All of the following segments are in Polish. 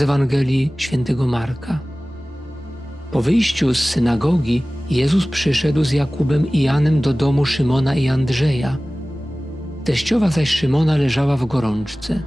z Ewangelii świętego Marka. Po wyjściu z synagogi Jezus przyszedł z Jakubem i Janem do domu Szymona i Andrzeja. Teściowa zaś Szymona leżała w gorączce.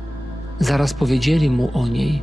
Zaraz powiedzieli mu o niej.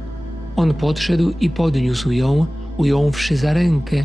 On podszedł i podniósł ją, ująwszy za rękę,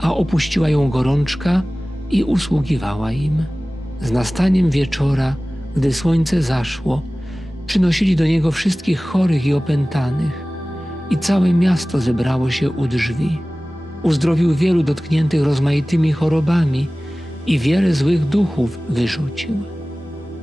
a opuściła ją gorączka i usługiwała im. Z nastaniem wieczora, gdy słońce zaszło, przynosili do niego wszystkich chorych i opętanych, i całe miasto zebrało się u drzwi. Uzdrowił wielu dotkniętych rozmaitymi chorobami i wiele złych duchów wyrzucił.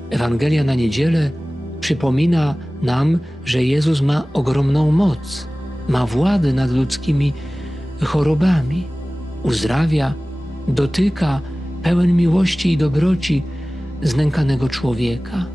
Ewangelia na niedzielę przypomina nam, że Jezus ma ogromną moc, ma władzę nad ludzkimi chorobami, uzdrawia, dotyka pełen miłości i dobroci znękanego człowieka.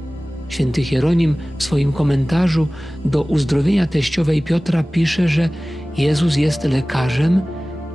Święty Hieronim w swoim komentarzu do uzdrowienia teściowej Piotra pisze, że Jezus jest lekarzem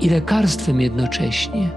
i lekarstwem jednocześnie.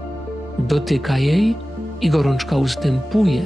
Dotyka jej i gorączka ustępuje.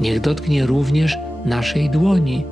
Niech dotknie również naszej dłoni,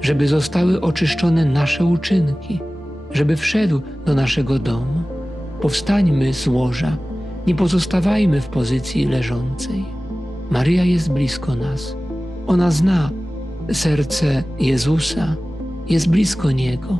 żeby zostały oczyszczone nasze uczynki, żeby wszedł do naszego domu. Powstańmy z łoża, nie pozostawajmy w pozycji leżącej. Maryja jest blisko nas. Ona zna serce Jezusa, jest blisko Niego.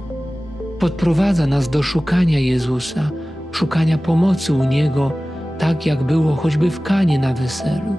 Podprowadza nas do szukania Jezusa, szukania pomocy u Niego, tak jak było choćby w Kanie na weselu.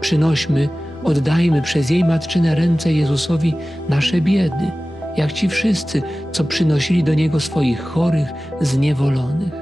Przynośmy, oddajmy przez jej matczyne ręce Jezusowi nasze biedy, jak ci wszyscy, co przynosili do Niego swoich chorych, zniewolonych.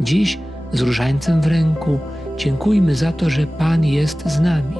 Dziś z różańcem w ręku dziękujmy za to, że Pan jest z nami,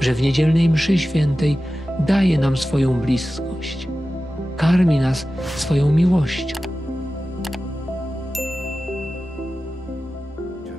że w niedzielnej mszy świętej daje nam swoją bliskość, karmi nas swoją miłością.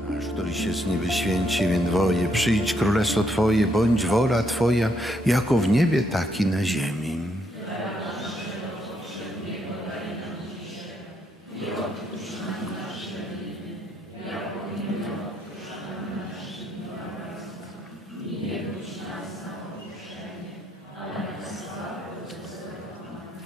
Nasz, który się z niebie święci imię Twoje, przyjdź królestwo Twoje, bądź wola Twoja, jako w niebie, tak i na ziemi.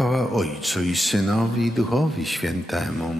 Chwała Ojcu i Synowi i Duchowi Świętemu.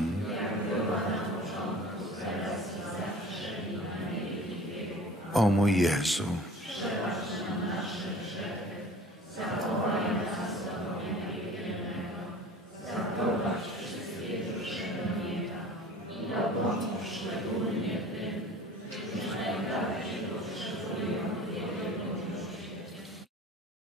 O mój Jezu,